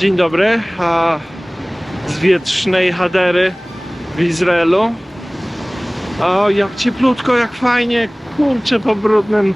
Dzień dobry, a z wietrznej Hadery w Izraelu. A jak cieplutko, jak fajnie, kurczę po brudnym,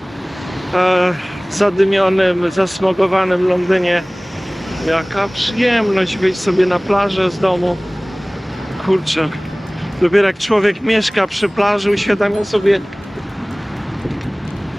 e, zadymionym, zasmogowanym Londynie. Jaka przyjemność wyjść sobie na plażę z domu. Kurczę, dopiero jak człowiek mieszka przy plaży, uświadamia sobie,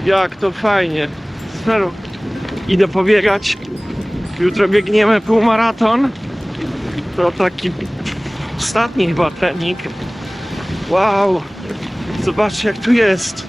jak to fajnie. Serio, Idę pobiegać. Jutro biegniemy półmaraton. To taki ostatni chyba trening. Wow! Zobaczcie jak tu jest.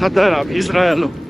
Hadera w Izraelu.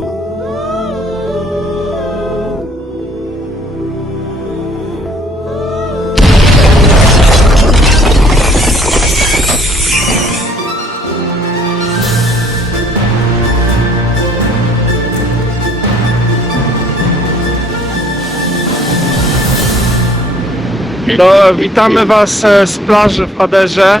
No, witamy Was e, z plaży w Haderze.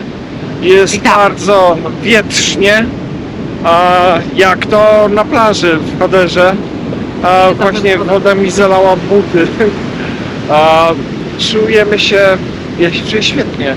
Jest Witam. bardzo wietrznie. A jak to na plaży w Haderze? A właśnie woda mi zalała buty. A czujemy się, ja się czuję świetnie.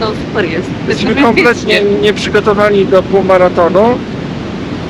No super jest. Jesteśmy kompletnie nieprzygotowani do półmaratonu.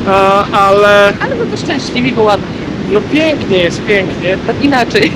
A, ale Ale to szczęśliwi, bo ładnie. No pięknie jest, pięknie. Tak inaczej.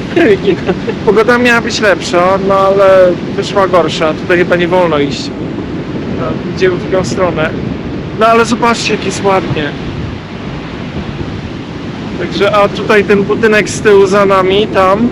Pogoda miała być lepsza, no ale wyszła gorsza. Tutaj chyba nie wolno iść. No, idziemy w drugą stronę. No ale zobaczcie, jak jest ładnie. Także, a tutaj ten budynek z tyłu za nami, tam,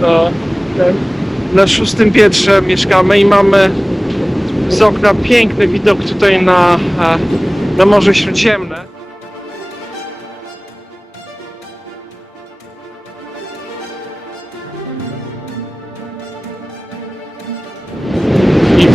to ten, na szóstym piętrze mieszkamy i mamy z okna piękny widok tutaj na, na Morze Śródziemne.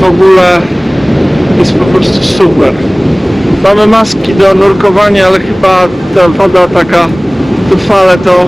Ogóle jest po prostu super. Mamy maski do nurkowania, ale chyba ta woda taka, te fale to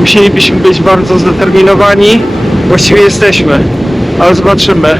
musielibyśmy być bardzo zdeterminowani. Właściwie jesteśmy, ale zobaczymy.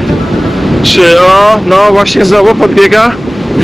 Czy o, no właśnie znowu podbiega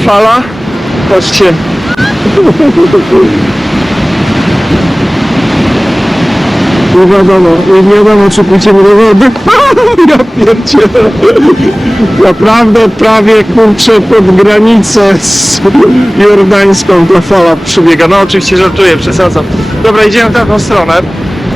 fala. Patrzcie. Nie wiadomo, nie wiadomo czy pójdziemy do wody. Ja pierdzielę. Naprawdę prawie kurczę pod granicę z jordańską ta fala przebiega. No oczywiście żartuję, przesadzam. Dobra, idziemy w taką stronę.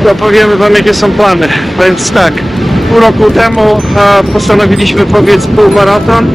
To powiemy wam jakie są plany. Więc tak, pół roku temu postanowiliśmy pobiec półmaraton.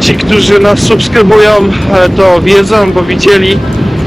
Ci, którzy nas subskrybują, e, to wiedzą, bo widzieli.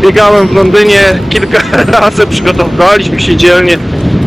Biegałem w Londynie kilka razy, przygotowywaliśmy się dzielnie,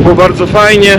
było bardzo fajnie.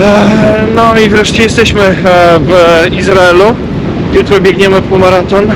E, No i wreszcie jesteśmy e, w Izraelu. Jutro biegniemy półmaraton. E,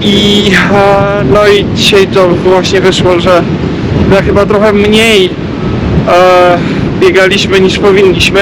I no i dzisiaj to właśnie wyszło, że ja chyba trochę mniej biegaliśmy niż powinniśmy.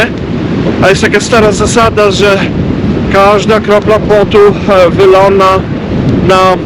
A jest taka stara zasada, że każda kropla potu wylona na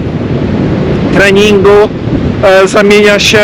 treningu zamienia się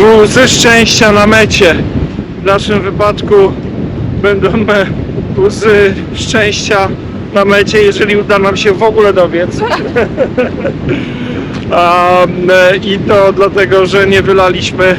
łzy szczęścia na mecie. W naszym wypadku będą e, łzy szczęścia na mecie, jeżeli uda nam się w ogóle dobiec. E, I to dlatego, że nie wylaliśmy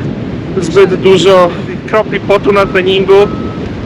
zbyt dużo kropli potu na treningu,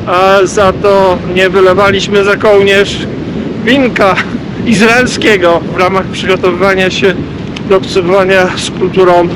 a za to nie wylewaliśmy za kołnierz winka izraelskiego w ramach przygotowywania się do obcowania z kulturą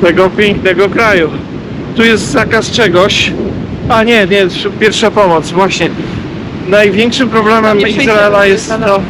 tego pięknego kraju. Tu jest zakaz czegoś. A nie, nie, pierwsza pomoc, właśnie. Największym problemem Nie Izraela jest to,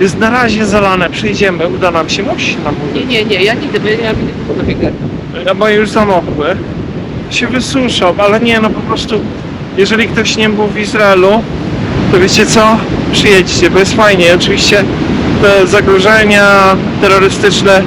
jest na razie zalane. Przejdziemy, uda nam się, musi nam Nie, udać. nie, nie, ja nigdy, ja nigdy nie pobiegać. Ja moje już zamokły. Się wysuszą, ale nie, no po prostu, jeżeli ktoś nie był w Izraelu, to wiecie co? Przyjedźcie, bo jest fajnie. Oczywiście te zagrożenia terrorystyczne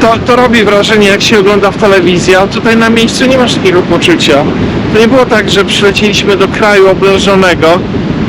to, to robi wrażenie, jak się ogląda w telewizji, a tutaj na miejscu nie masz takiego poczucia. To nie było tak, że przylecieliśmy do kraju oblężonego.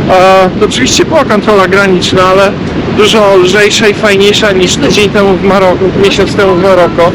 E, to oczywiście była kontrola graniczna, ale dużo lżejsza i fajniejsza niż tydzień temu w Maroku, miesiąc temu w Maroko.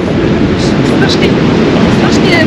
Strasznie, strasznie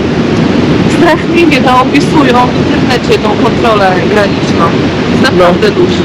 strachliwie to opisują w internecie tą kontrolę graniczną. Jest naprawdę duży.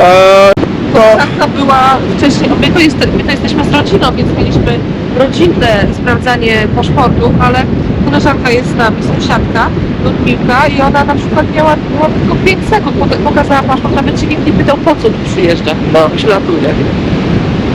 E, to, Taka była wcześniej, my to, jest, my to jesteśmy z rodziną, więc mieliśmy rodzinne sprawdzanie paszportów, ale koleżanka jest z nami, sąsiadka, Ludmilka i ona na przykład miała, miała tylko 5 sekund, poka- pokazała paszport, nawet się nikt nie pytał po co tu przyjeżdża, No. przylatuje.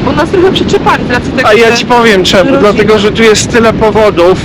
Bo nas trochę przyczepali z racji tego, a ja że- ci powiem czemu, rodzina. dlatego że tu jest tyle powodów,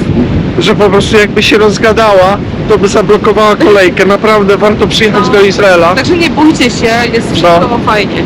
że po prostu jakby się rozgadała, to by zablokowała kolejkę. Naprawdę warto przyjechać No. do Izraela. Także nie bójcie się, jest wszystko fajnie.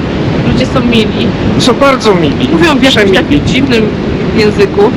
Ludzie są mili. Są bardzo mili. Mówią w jakimś Przemili. takim dziwnym języku.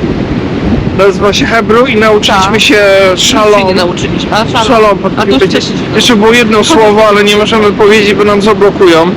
Nazywa się Hebrew i nauczyliśmy Tak. się szalom. nauczyliśmy. A szalom. Szalom. A to już wcześniej. Jeszcze było jedno słowo, ale nie możemy powiedzieć, bo nam zablokują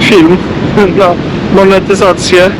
film na monetyzację.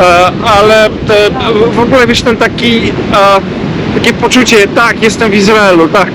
E, ale te, w ogóle wiesz ten taki e, takie poczucie, tak, jestem w Izraelu, tak.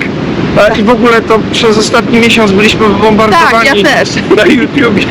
E, I w ogóle to przez ostatni miesiąc byliśmy bombardowani Tak, ja też. na YouTubie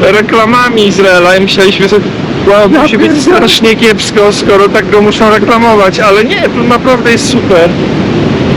reklamami Izraela i myśleliśmy sobie, wow, Ja musi być strasznie kiepsko, skoro tak go muszą reklamować, ale nie, to naprawdę jest super.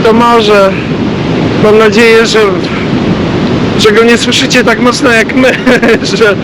To może, mam nadzieję, że, że go nie słyszycie tak mocno jak my, że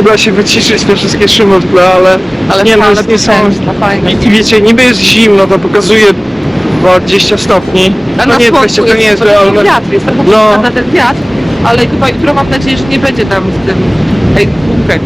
uda się wyciszyć te wszystkie szumy w tle, ale, Ale nie no, jest niesamowite. I wiecie, niby jest zimno, to pokazuje 20 stopni. A No na nie, słonku 20 to nie jest to realne. wiatr, jest trochę No. no. na ten wiatr, ale chyba jutro mam nadzieję, że nie będzie tam z tym bukek,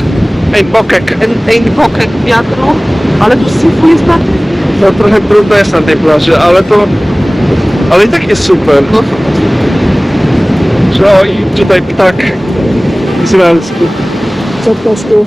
Ej, bokek. ej, bokek wiatru, ale tu syfu jest na No trochę brudno jest na tej plaży, ale to... Ale i tak jest super. no, Że o, i tutaj ptak izraelski. Co po prostu...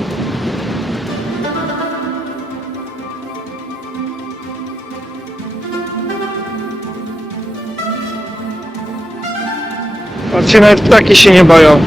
Patrzcie, nawet ptaki się nie boją.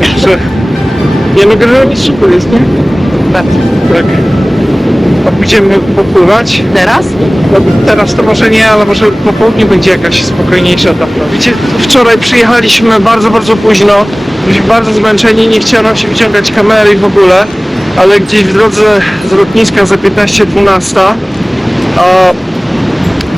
Także... Nie no, generalnie super jest, nie? bardzo. Tak. A pójdziemy popływać? Teraz? No, teraz to może nie, ale może po południu będzie jakaś spokojniejsza etapa. Wiecie, wczoraj przyjechaliśmy bardzo, bardzo późno. Byliśmy bardzo zmęczeni, nie chciało nam się wyciągać kamery w ogóle, ale gdzieś w drodze z lotniska za 15-12 a,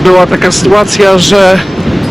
była taka sytuacja, że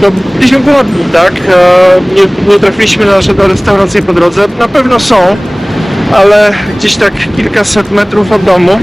no, byliśmy głodni, tak? Nie, nie trafiliśmy na żadną restaurację po drodze. Na pewno są, ale gdzieś tak kilkaset metrów od domu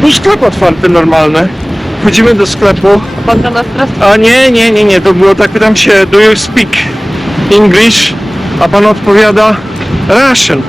był sklep otwarty normalny. Wchodzimy do sklepu, Pan do nas teraz a nie, nie, nie, nie, to było tak, pytam się, do you speak English? A pan odpowiada, Russian.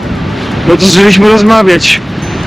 No to zaczęliśmy rozmawiać.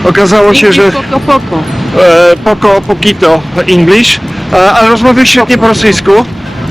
Okazało się, że Poko, poko. e, poco, poquito English, e, ale rozmawiał świetnie po rosyjsku,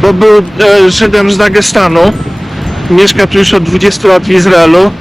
bo był e, Żydem z Dagestanu. Mieszka tu już od 20 lat w Izraelu.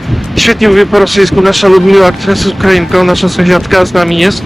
Świetnie mówi po rosyjsku. Nasza Ludmiła, która jest Ukrainką, nasza sąsiadka z nami jest.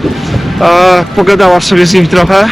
E, pogadała sobie z nim trochę.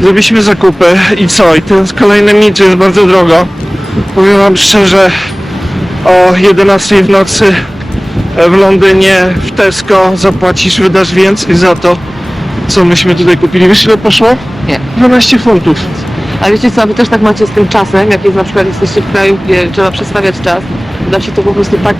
Zrobiliśmy zakupy i co? I ten kolejny mit, że jest bardzo drogo. Powiem wam szczerze, o 11 w nocy e, w Londynie, w Tesco zapłacisz, wydasz więcej za to, co myśmy tutaj kupili. Wiesz ile poszło? Nie. 12 funtów. A wiecie co, wy też tak macie z tym czasem, jak jest na przykład jesteście w kraju, gdzie trzeba przestawiać czas, da się to po prostu tak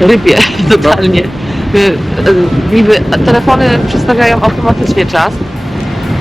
rybie totalnie. My, e, niby telefony przestawiają automatycznie czas,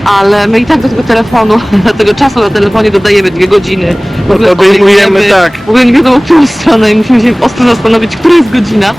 ale my i tak do tego telefonu, do tego czasu na telefonie dodajemy dwie godziny. Odejmujemy, odejmujemy, tak. W ogóle nie wiadomo, w którą stronę i musimy się ostro zastanowić, która jest godzina.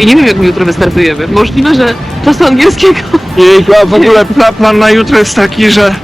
I nie wiem, jak my jutro wystartujemy. Możliwe, że czasu angielskiego Jejku, a w ogóle pla, plan na jutro jest taki, że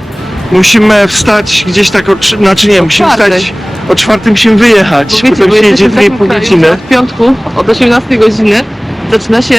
musimy wstać gdzieś tak o, trzy- znaczy nie, O musimy czwartej. wstać o czwartym się wyjechać, Bo wiecie, potem bo się jedzie jesteśmy w takim 2,5 kraju, godziny. że Od piątku od 18 godziny zaczyna się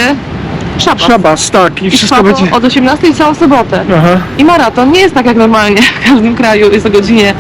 szabat. Szabas, tak, i I wszystko trwa to będzie... od 18 całą sobotę. Aha. I maraton nie jest tak jak normalnie w każdym kraju, jest o godzinie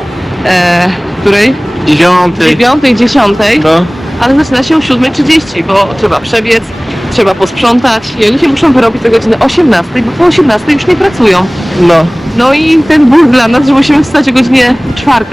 e, której? Dziewiąty. 9, 10, No. ale zaczyna się o 7.30, bo trzeba przebiec, trzeba posprzątać i oni się muszą wyrobić do godziny 18, bo po 18 już nie pracują. No. No i ten ból dla nas, że musimy wstać o godzinie 4,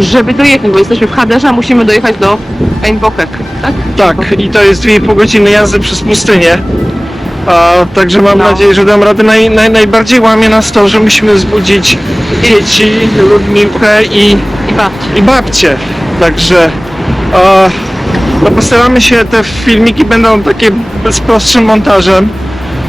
żeby dojechać, bo jesteśmy w Haderze, a musimy dojechać do Einbokek, tak? Tak, i to jest 2,5 godziny jazdy przez pustynię. A, także mam No. nadzieję, że dam radę. Naj, naj, najbardziej łamie nas to, że musimy zbudzić dzieci, Ludmiłkę i, I babci. i babcię. Także e, no postaramy się, te filmiki będą takie z prostszym montażem,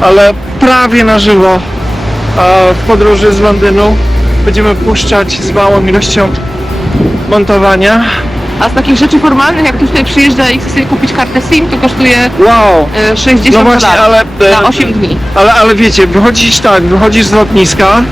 ale prawie na żywo w podróży z Londynu będziemy puszczać z małą ilością montowania. A z takich rzeczy formalnych, jak ktoś tutaj przyjeżdża i chce sobie kupić kartę SIM, to kosztuje Wow! e, 60 No właśnie, ale, e, na 8 dni. Ale, ale wiecie, wychodzisz tak, wychodzisz z lotniska,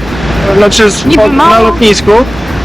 znaczy z, pod, na lotnisku,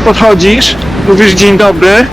podchodzisz, mówisz dzień dobry,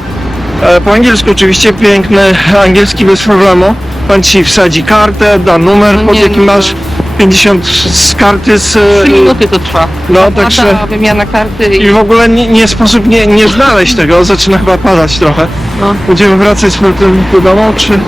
e, po angielsku oczywiście, piękny angielski bez problemu, pan ci wsadzi kartę, da numer, No pod jakim no. masz 50 z karty z... 3 e, minuty to trwa. No, Opłata, także- wymiana karty i... I w ogóle nie, nie sposób nie, nie znaleźć tego, zaczyna chyba padać trochę. No. Będziemy wracać z powrotem do domu, czy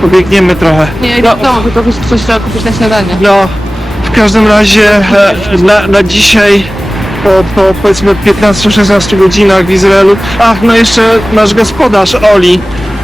pobiegniemy trochę? Nie, No. no. domu, tylko coś trzeba kupić na śniadanie. No, w każdym razie e, na, na dzisiaj po, po powiedzmy 15-16 godzinach w Izraelu. Ach, no jeszcze nasz gospodarz Oli,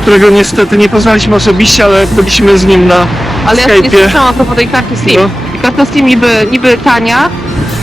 którego niestety nie poznaliśmy osobiście, ale byliśmy z nim na Ale ja nie Skype'ie. słyszałam a propos tej karty SIM. No. I karta SIM niby, niby tania,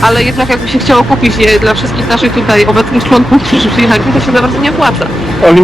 ale jednak jakby się chciało kupić je dla wszystkich naszych tutaj obecnych członków, którzy przyjechali, to się za bardzo nie opłaca.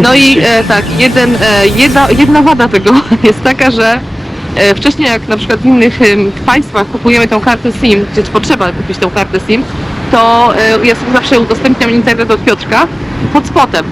No i e, tak, jeden, e, jedna, jedna wada tego jest taka, że e, wcześniej jak na przykład w innych em, państwach kupujemy tą kartę SIM, gdzie potrzeba kupić tą kartę SIM, to e, ja sobie zawsze udostępniam internet od Piotrka pod spotem.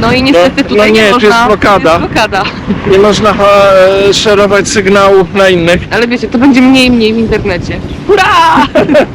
No i niestety No, tutaj no nie, nie, tu można. jest blokada. Jest blokada. nie można e, szerować sygnału na innych. Ale wiecie, to będzie mniej i mniej w internecie. Hurra!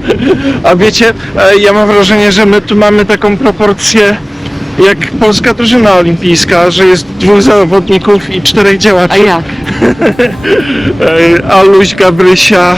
A wiecie, e, ja mam wrażenie, że my tu mamy taką proporcję jak polska drużyna olimpijska, że jest dwóch zawodników i czterech działaczy. A jak? E, Aluś, Gabrysia,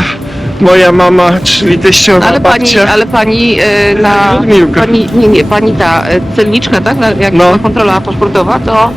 moja mama, czyli teściowa Ale pani, babcia. ale pani e, na. Ludmiłka. Pani, nie, nie, pani ta e, celniczka, tak? Na, jak No. była kontrola paszportowa, to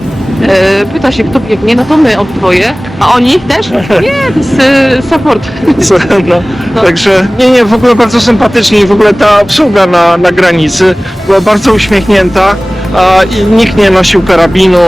e, pyta się, kto biegnie, no to my obdwoje. A oni też? Nie, to jest e, support. Co, No, No. Także nie, nie, w ogóle bardzo sympatycznie i w ogóle ta obsługa na, na granicy była bardzo uśmiechnięta a, i nikt nie nosił karabinu.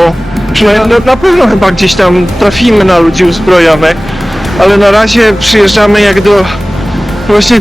Przynajmniej no, na pewno chyba gdzieś tam trafimy na ludzi uzbrojonych, ale na razie przyjeżdżamy jak do właśnie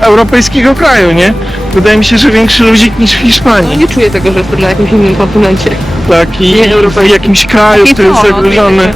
europejskiego kraju, nie? Wydaje mi się, że większy ludzik niż w No Hiszpanii. nie czuję tego, że jestem na jakimś innym kontynencie. Tak, i Nie w europejski. jakimś kraju, Takie który jest no, zagrożony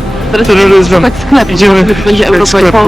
terroryzmem. sklepu, Idziemy będzie szukać Europej, sklepu.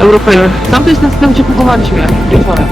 Europej. Tam to jest ten sklep, gdzie kupowaliśmy wieczorem.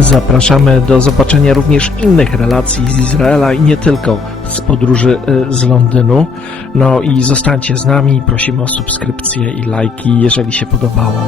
Zapraszamy do zobaczenia również innych relacji z Izraela i nie tylko z podróży y, z Londynu. No i zostańcie z nami, prosimy o subskrypcję i lajki, jeżeli się podobało.